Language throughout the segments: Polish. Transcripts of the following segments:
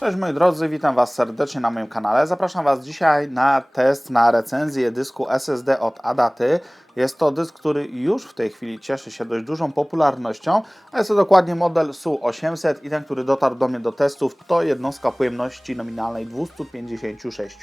Cześć moi drodzy, witam Was serdecznie na moim kanale. Zapraszam Was dzisiaj na test, na recenzję dysku SSD od Adaty. Jest to dysk, który już w tej chwili cieszy się dość dużą popularnością, a jest to dokładnie model SU800 i ten, który dotarł do mnie do testów, to jednostka pojemności nominalnej 256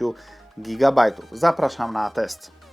GB. Zapraszam na test.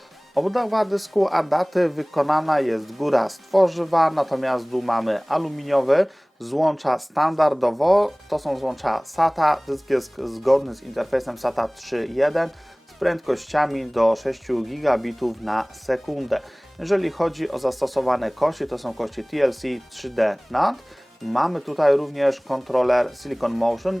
Obudowa dysku Adaty wykonana jest góra z tworzywa, natomiast dół mamy aluminiowy. Złącza standardowo to są złącza SATA. Dysk jest zgodny z interfejsem SATA 3.1 z prędkościami do 6 gigabitów na sekundę. Jeżeli chodzi o zastosowane kości, to są kości TLC 3D NAND. Mamy tutaj również kontroler Silicon Motion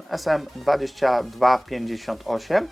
SM2258.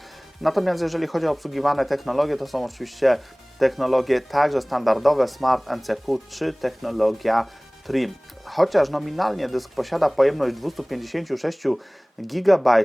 Natomiast jeżeli chodzi o obsługiwane technologie, to są oczywiście technologie także standardowe Smart MCQ czy technologia Trim. Chociaż nominalnie dysk posiada pojemność 256 GB,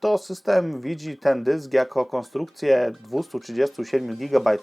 to system widzi ten dysk jako konstrukcję 237 GB.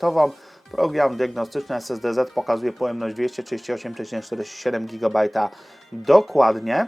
Program diagnostyczny SSDZ pokazuje pojemność 238,47 GB dokładnie.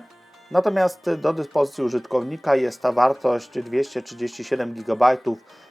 Natomiast do dyspozycji użytkownika jest ta wartość 237 GB,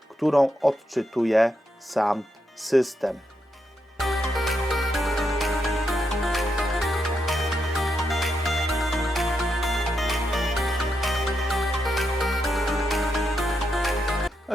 którą odczytuje sam system.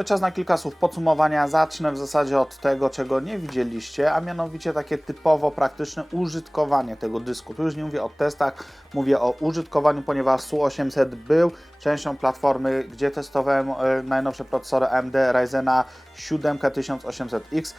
Czas na kilka słów podsumowania. Zacznę w zasadzie od tego, czego nie widzieliście, a mianowicie takie typowo praktyczne użytkowanie tego dysku. Tu już nie mówię o testach, mówię o użytkowaniu, ponieważ SU800 był częścią platformy, gdzie testowałem e, najnowsze procesory AMD Ryzena 7 1800X.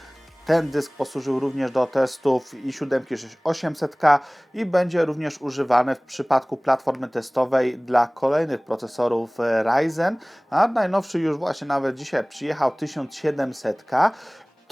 Ten dysk posłużył również do testów i7 6800K i będzie również używany w przypadku platformy testowej dla kolejnych procesorów Ryzen, a najnowszy już właśnie nawet dzisiaj przyjechał 1700K.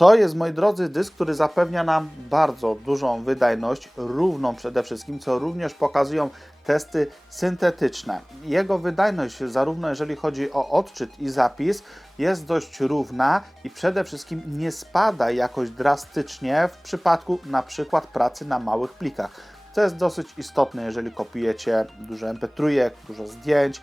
To jest, moi drodzy, dysk, który zapewnia nam bardzo dużą wydajność, równą przede wszystkim, co również pokazują testy syntetyczne. Jego wydajność, zarówno jeżeli chodzi o odczyt i zapis, jest dość równa i przede wszystkim nie spada jakoś drastycznie w przypadku na przykład pracy na małych plikach. Co jest dosyć istotne, jeżeli kopiujecie dużo mp3, dużo zdjęć,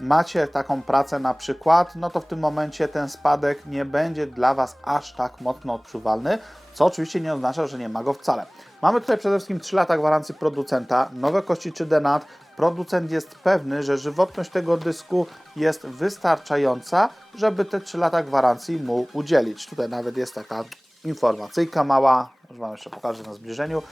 macie taką pracę na przykład, no to w tym momencie ten spadek nie będzie dla Was aż tak mocno odczuwalny, co oczywiście nie oznacza, że nie ma go wcale. Mamy tutaj przede wszystkim 3 lata gwarancji producenta, nowe kości 3D NAND. Producent jest pewny, że żywotność tego dysku jest wystarczająca, żeby te 3 lata gwarancji mu udzielić. Tutaj nawet jest taka informacyjka mała, Wam jeszcze pokażę na zbliżeniu.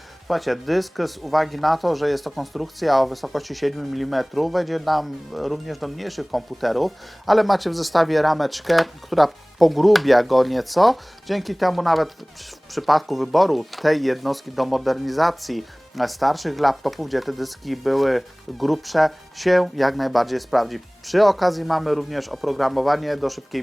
Słuchajcie, dysk z uwagi na to, że jest to konstrukcja o wysokości 7 mm, wejdzie nam również do mniejszych komputerów, ale macie w zestawie rameczkę, która pogrubia go nieco. Dzięki temu nawet w przypadku wyboru tej jednostki do modernizacji starszych laptopów, gdzie te dyski były grubsze, się jak najbardziej sprawdzi. Przy okazji mamy również oprogramowanie do szybkiej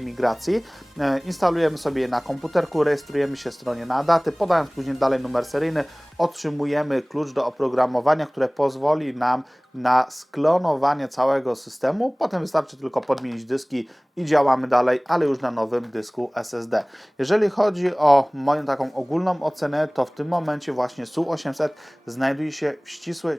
migracji. E, instalujemy sobie je na komputerku, rejestrujemy się stronie na daty, podając później dalej numer seryjny, otrzymujemy klucz do oprogramowania, które pozwoli nam na sklonowanie całego systemu. Potem wystarczy tylko podmienić dyski i działamy dalej, ale już na nowym dysku SSD. Jeżeli chodzi o moją taką ogólną ocenę, to w tym momencie właśnie SU800 znajduje się w ścisłej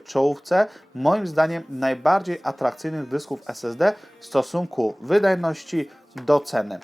czołówce, moim zdaniem najbardziej atrakcyjnych dysków SSD w stosunku wydajności do ceny.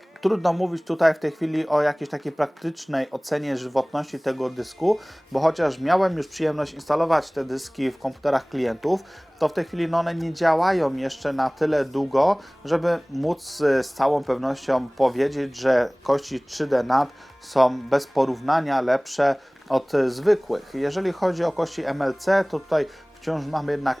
Trudno mówić tutaj w tej chwili o jakiejś takiej praktycznej ocenie żywotności tego dysku, bo chociaż miałem już przyjemność instalować te dyski w komputerach klientów, to w tej chwili no one nie działają jeszcze na tyle długo, żeby móc z całą pewnością powiedzieć, że kości 3D NAND są bez porównania lepsze od zwykłych. Jeżeli chodzi o kości MLC, to tutaj wciąż mamy jednak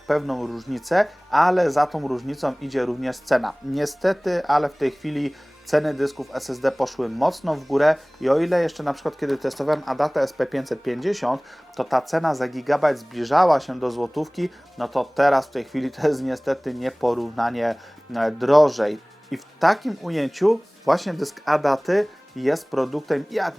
pewną różnicę, ale za tą różnicą idzie również cena. Niestety, ale w tej chwili ceny dysków SSD poszły mocno w górę i o ile jeszcze na przykład kiedy testowałem Adata SP550, to ta cena za gigabajt zbliżała się do złotówki, no to teraz w tej chwili to jest niestety nieporównanie e, drożej. I w takim ujęciu właśnie dysk Adaty jest produktem jak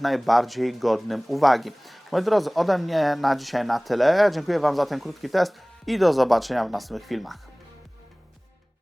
najbardziej godnym uwagi. Moi drodzy, ode mnie na dzisiaj na tyle. Dziękuję Wam za ten krótki test i do zobaczenia w następnych filmach.